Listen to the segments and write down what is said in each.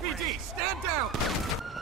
SPD, stand down!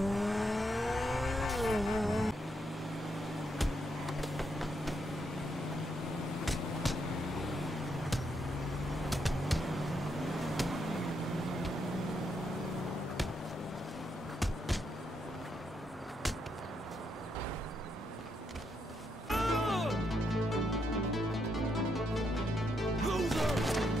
Oh,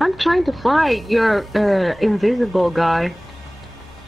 I'm trying to find your uh, invisible guy.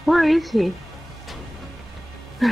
Where is he?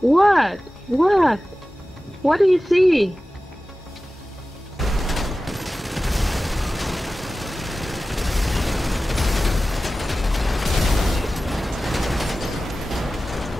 what? What? What do you see?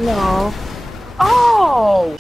No. Oh!